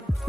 What's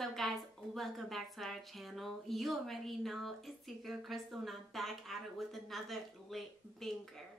up guys? Welcome back to our channel. You already know it's your girl Crystal and I'm back at it with another lit banger.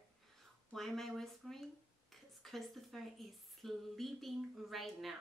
Why am I whispering? Because Christopher is sleeping right now.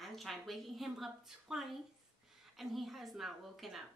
I've tried waking him up twice and he has not woken up.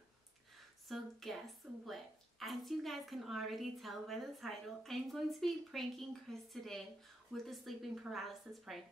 So guess what? As you guys can already tell by the title, I'm going to be pranking Chris today with the sleeping paralysis prank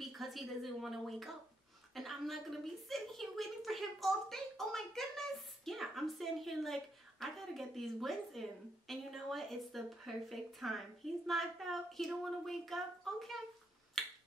because he doesn't want to wake up. And I'm not gonna be sitting here waiting for him all day. Oh my goodness. Yeah, I'm sitting here like, I gotta get these wins in. And you know what? It's the perfect time. He's knocked out. He don't wanna wake up. Okay,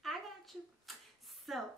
I got you. So,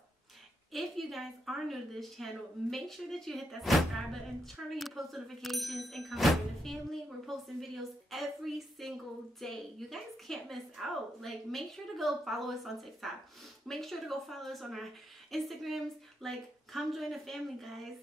if you guys are new to this channel, make sure that you hit that subscribe button, turn on your post notifications, and come join the family. We're posting videos every single day. You guys can't miss out. Like, make sure to go follow us on TikTok. Make sure to go follow us on our Instagrams. Like, come join the family, guys.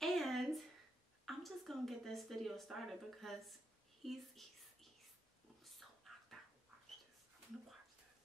And I'm just gonna get this video started because he's he's so knocked out. Watch this. I'm gonna watch this.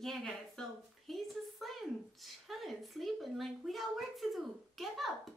Yeah, guys. So he's just sitting, chilling, sleeping. Like we got work to do. Get up.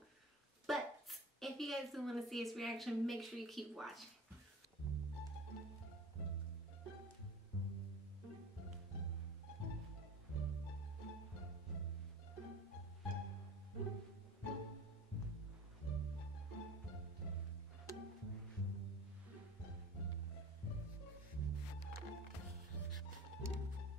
But if you guys do want to see his reaction, make sure you keep watching.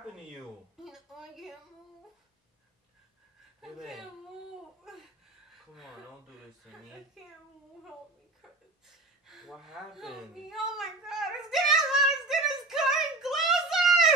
Happened to you? No, I can't move. I can't move. come on, don't do this to I me. can't move. Help me, Chris. What Help happened? me. Oh my god. It's getting it's getting coming closer.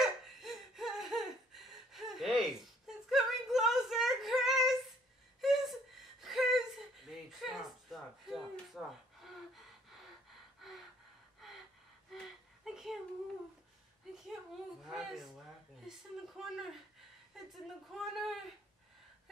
Babe, It's coming closer, Chris. It's Chris. babe, Chris. stop, stop, stop, stop. I can't move. I can't move, What Chris. happened? What happened? It's in the corner. It's in the corner.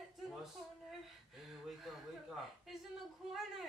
It's in What's- the corner. Baby, wake up, wake up. It's in the corner.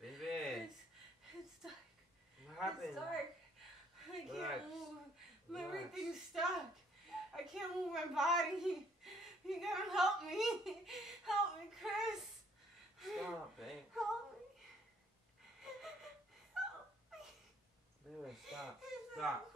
Baby, It's, it's dark. what happened? It's dark. I can't Relax. move. Relax. Everything's stuck. I can't move my body. You gotta help me. Help me, Chris. Stop, babe. Help me. Help me. Baby, stop, stop.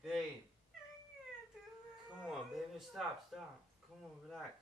Babe, I can't do this. come on, baby, stop, stop. Come on, relax.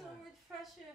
so much pressure.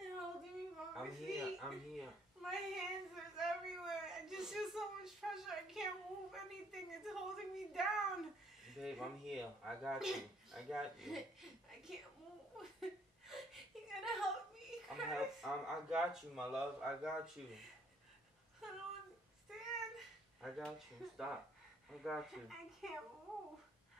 They're holding me by my I'm feet. Here. I'm here. My hands are everywhere. I just feel so much pressure. I can't move anything. It's holding me down. Babe, I'm here. I got you. I got you. I can't move. you gotta help me. I'm help. I'm, I got you, my love. I got you. I don't understand. I got you. Stop. I got you. I can't move.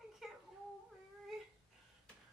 I can't move, baby.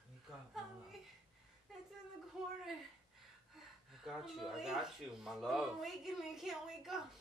You got me. Help me. It's in the corner. I got I'm you. I got you, my love. I'm awake and I can't wake up.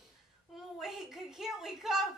I'm awake. I can't wake up.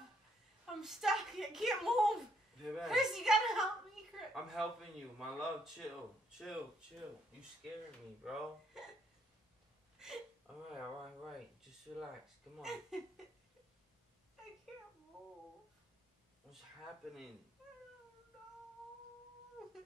I'm stuck. I can't move. Baby, Chris, you gotta help me, Chris. I'm helping you, my love. Chill, chill, chill. You scaring me, bro. All right, all right, all right. Just relax. Come on. I can't move. What's happening? I don't know.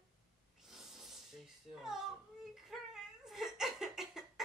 Stay still. Help me, Chris.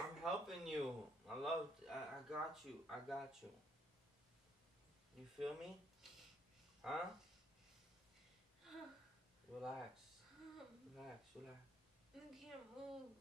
I'm helping you, my love. I, I got you. I got you. You feel me? Huh? Relax. Relax. Relax. I can't move.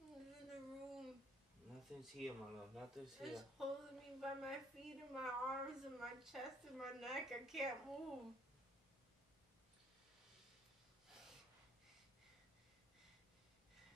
I'm in the room. Nothing's here, my love. Nothing's It's here. holding me by my feet and my arms and my chest and my neck. I can't move.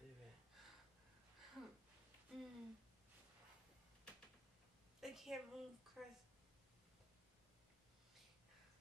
Baby. Mm. I can't move, Chris.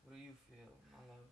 What do you feel, my love?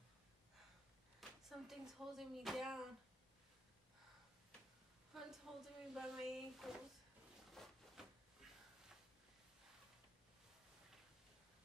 Something's holding me down. One's holding me by my ankles.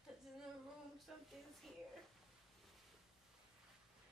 It's in the room. Something's here.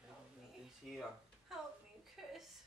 Help me. Nothing's here. Help me, Chris.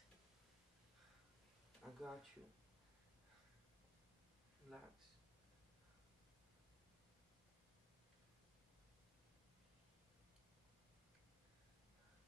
I got you. Relax.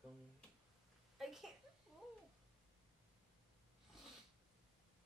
Don't I can't move.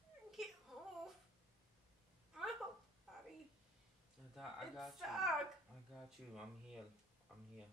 I can't move. My whole body. I got, I it's got you. stuck. I got you. I'm here. I'm here.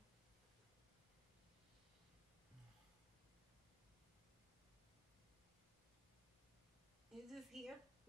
You just here?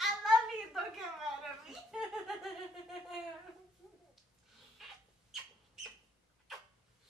I love you. Don't get mad at me.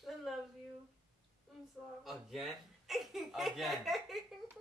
I love you. I'm sorry. Again? Again.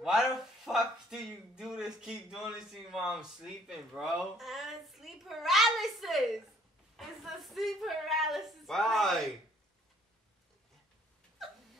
Why the fuck do you do this? Keep doing this to me while I'm sleeping, bro. Uh, sleep paralysis. It's a sleep paralysis. Why?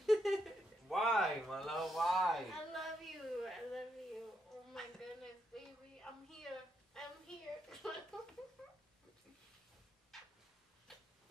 plan. Why, my love? Why? I love you. I love you. Oh my goodness, baby. I'm here. I'm here.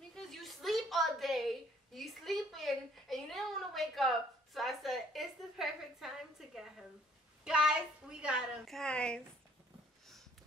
because you sleep all day. You sleep in and you didn't want to wake up. So I said, it's the perfect time to get him. Guys, we got him. Guys,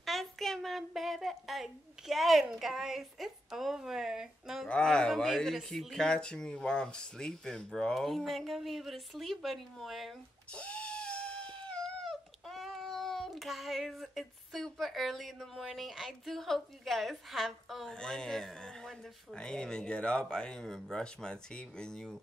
I scared my baby again, guys. It's over. No, Why? I'm gonna Why be do able you to keep sleep. catching me while I'm sleeping, bro. You're not gonna be able to sleep anymore. Mm, guys, it's super early in the morning. I do hope you guys have a wonderful, wonderful day. I ain't even get up. I didn't even brush my teeth, and you.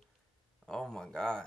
Oh my god.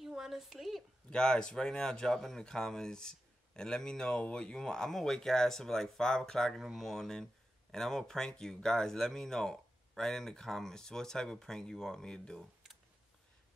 You want to sleep? Guys, right now, drop in the comments and let me know what you want. I'm gonna wake ass up at like five o'clock in the morning, and I'm gonna prank you. Guys, let me know right in the comments what type of prank you want me to do.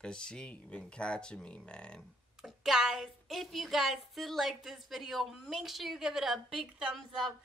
Cause she been catching me, man. Guys, if you guys did like this video, make sure you give it a big thumbs up.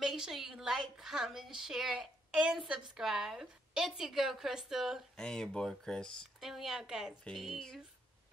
Make sure you like, comment, share, and subscribe. It's your girl, Crystal. And your boy Chris. And we out, guys. Peace.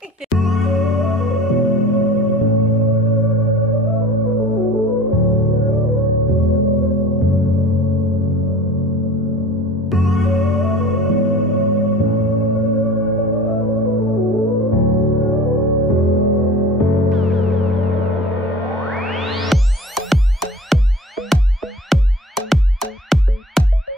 Peace.